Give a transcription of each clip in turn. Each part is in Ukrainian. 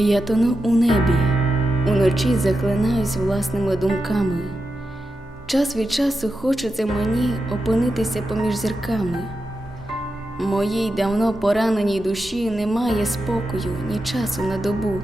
Я тону у небі, уночі заклинаюсь власними думками. Час від часу хочеться мені опинитися поміж зірками. Моїй давно пораненій душі немає спокою ні часу на добу.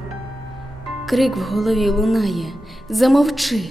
Крик в голові лунає Замовчи,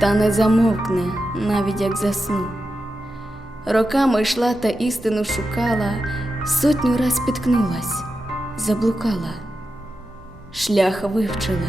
та не замовкне, навіть як засну. Роками йшла та істину шукала, сотню раз спіткнулась, заблукала. Шлях вивчила,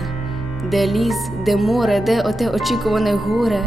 де ліс, де море, де оте очікуване горе.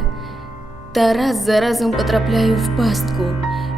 Та раз за разом потрапляю в пастку,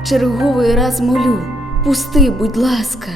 черговий раз молю, пусти, будь ласка.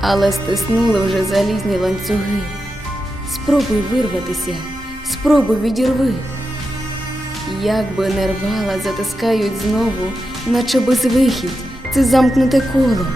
Але стиснули вже залізні ланцюги. Спробуй вирватися, спробуй відірви. Як би не рвала, затискають знову, наче безвихідь, це замкнуте коло.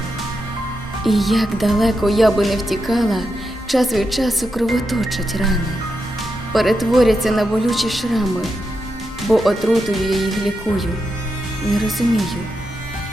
І як далеко я би не втікала, час від часу кровоточать рани, перетворяться на болючі шрами, бо отрутою я їх лікую. Не розумію,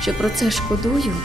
чи про це шкодую?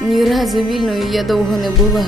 Ні разу вільною я довго не була,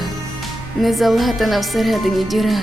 не залатана всередині діра.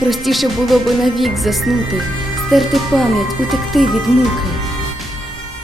Простіше було би навік заснути, стерти пам'ять, утекти від муки.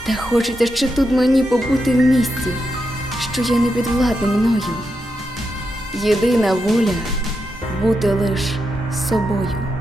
Та хочеться ще тут мені побути в місті, що є непідвладним мною. Єдина воля бути лиш собою.